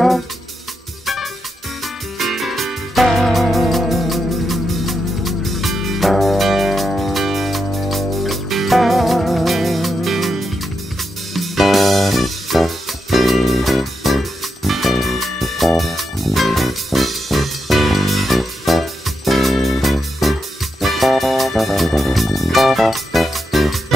Oh.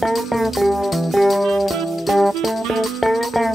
Thank you.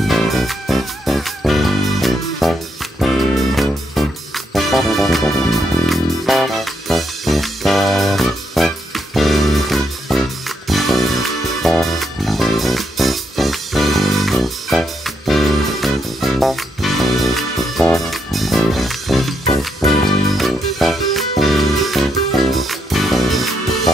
Thank